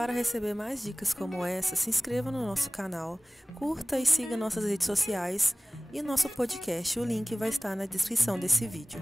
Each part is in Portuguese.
Para receber mais dicas como essa, se inscreva no nosso canal, curta e siga nossas redes sociais e nosso podcast. O link vai estar na descrição desse vídeo.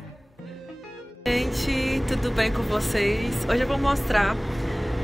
Gente, tudo bem com vocês? Hoje eu vou mostrar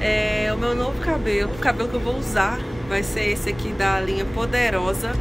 é, o meu novo cabelo. O cabelo que eu vou usar vai ser esse aqui da linha Poderosa.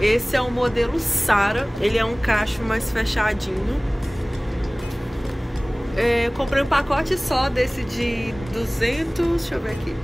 Esse é o modelo Sara. Ele é um cacho mais fechadinho. É, comprei um pacote só desse de 200, deixa eu ver aqui,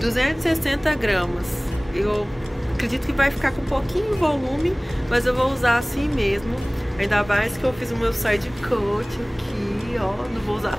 260 gramas. Eu acredito que vai ficar com um pouquinho de volume, mas eu vou usar assim mesmo. Ainda mais que eu fiz o meu side coat aqui, ó. Não vou usar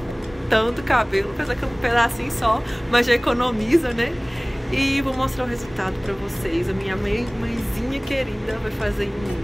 tanto cabelo, faz aquele pedacinho só, mas já economiza, né? E vou mostrar o resultado pra vocês. A minha mãe, mãezinha querida vai fazer em mim.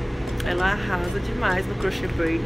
Ela arrasa demais no crochet braid.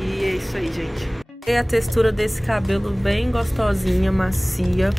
E é isso aí, gente. E a textura desse cabelo bem gostosinha, macia.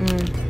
Hum.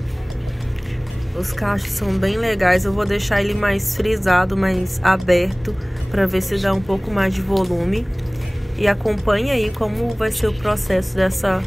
Os cachos são bem legais. Eu vou deixar ele mais frisado, mais aberto, para ver se dá um pouco mais de volume. E acompanhe aí como vai ser o processo dessa,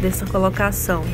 dessa colocação.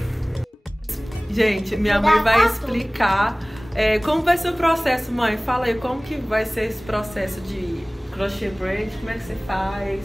Gente, minha mãe vai explicar é, como vai ser o processo, mãe. Fala aí, como que vai ser esse processo de crochet braid? Como é que você faz?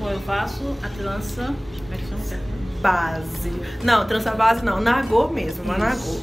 Bom, eu faço a trança. Como é que chama? Base. Não, trança base não, nagô mesmo, nagô.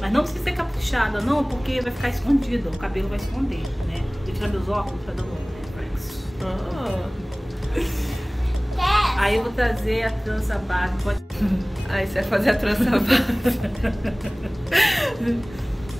Mas não precisa ser caprichada, não, porque vai ficar escondido, o cabelo vai esconder, né? Vou tirar meus óculos pra dar um. Ah. Aí eu vou trazer a trança base. Pode... Aí você vai fazer a trança base.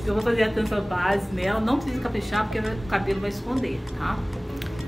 eu vou fazer a trança base nela, não precisa caprichar porque o cabelo vai esconder, tá?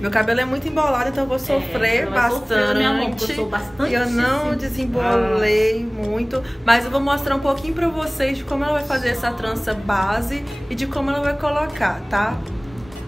Meu cabelo é muito embolado, então eu vou sofrer É, você vai bastante. sofrer, minha mão, eu sou bastante eu não desembolei muito, mas eu vou mostrar um pouquinho pra vocês de como ela vai fazer essa trança base e de como ela vai colocar, tá?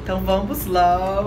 Então vamos lá.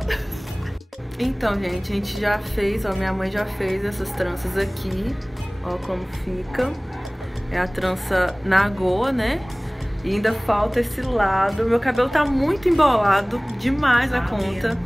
Então, gente, a gente já fez, ó, minha mãe já fez essas tranças aqui, ó como fica. É a trança na goa, né? E ainda falta esse lado. Meu cabelo tá muito embolado, demais a Ah, conta.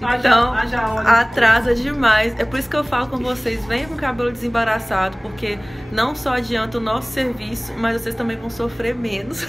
Haja- Então, haja atrasa demais. É por isso que eu falo com vocês, venham com o cabelo desembaraçado, porque não só adianta o nosso serviço, mas vocês também vão sofrer menos.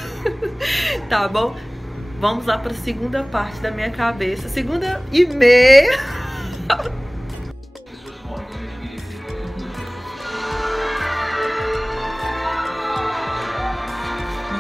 tá bom? Vamos lá para a segunda parte da minha cabeça. Segunda e meia.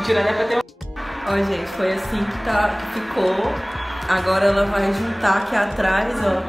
Mentira, né? Pra ter Ó, gente, foi assim que, tá, que ficou. Agora ela vai juntar aqui atrás, ó.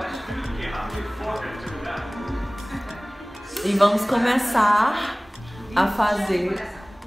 E vamos começar a fazer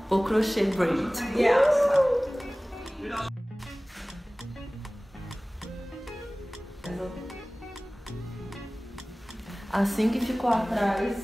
o crochê braid. Assim que ficou atrás,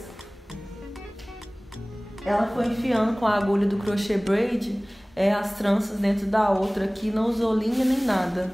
ela foi enfiando com a agulha do crochê braid é, as tranças dentro da outra aqui, não usou linha nem nada.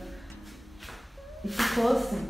E ficou assim.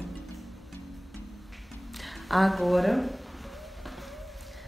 Agora,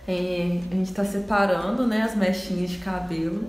é, a gente tá separando, né, as mechinhas de cabelo.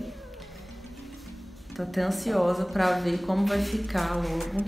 Tô até ansiosa pra ver como vai ficar logo.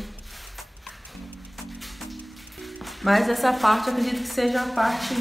Mas essa parte eu acredito que seja a parte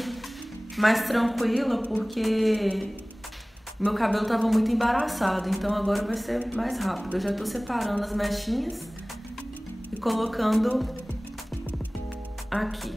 mais tranquila, porque meu cabelo tava muito embaraçado, então agora vai ser mais rápido. Eu já tô separando as mechinhas e colocando aqui.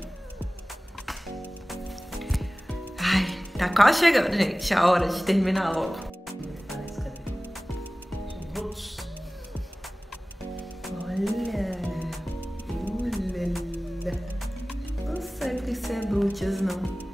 Ai, tá quase chegando, gente, a hora de terminar logo. Olha, ulala. Não sei o que isso é brutias. Não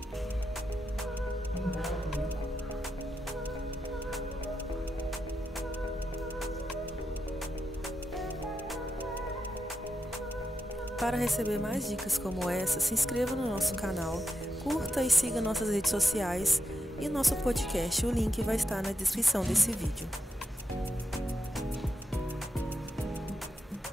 Para receber mais dicas como essa, se inscreva no nosso canal, curta e siga nossas redes sociais e nosso podcast. O link vai estar na descrição desse vídeo.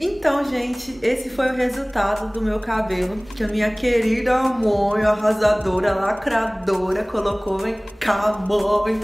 Então, gente, esse foi o resultado do meu cabelo que a minha querida amor, arrasadora, lacradora colocou em cowboy.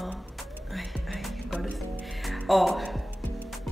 Ó, ai, ai, agora sim. Ó,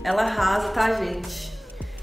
ela arrasa, tá, gente?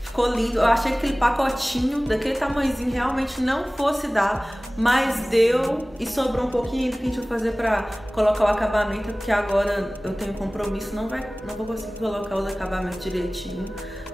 Ficou lindo. Eu achei que aquele pacotinho daquele tamanhozinho realmente não fosse dar mas deu e sobrou um pouquinho que a gente vai fazer pra colocar o acabamento, porque agora eu tenho compromisso, não vai, não vou conseguir colocar os acabamentos direitinho.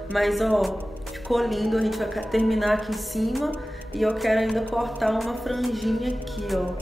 Mas ó, ficou lindo, a gente vai terminar aqui em cima e eu quero ainda cortar uma franjinha aqui, ó,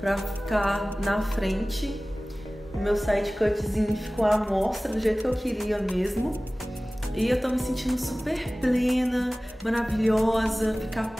pra ficar na frente. O meu side cutzinho ficou à mostra do jeito que eu queria mesmo. E eu tô me sentindo super plena, maravilhosa, ficar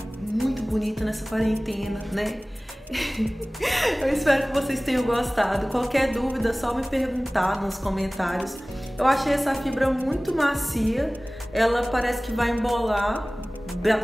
muito bonita nessa quarentena, né? eu espero que vocês tenham gostado. Qualquer dúvida, é só me perguntar nos comentários. Eu achei essa fibra muito macia. Ela parece que vai embolar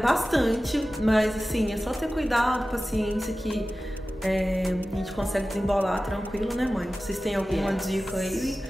bastante, mas assim, é só ter cuidado, paciência que é, a gente consegue desembolar tranquilo, né, mãe? Vocês têm alguma yes. dica aí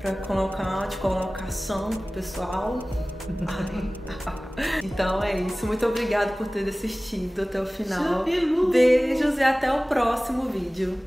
para colocar de colocação pro pessoal? então é isso. Muito obrigada por ter assistido até o final. Beijos e até o próximo vídeo.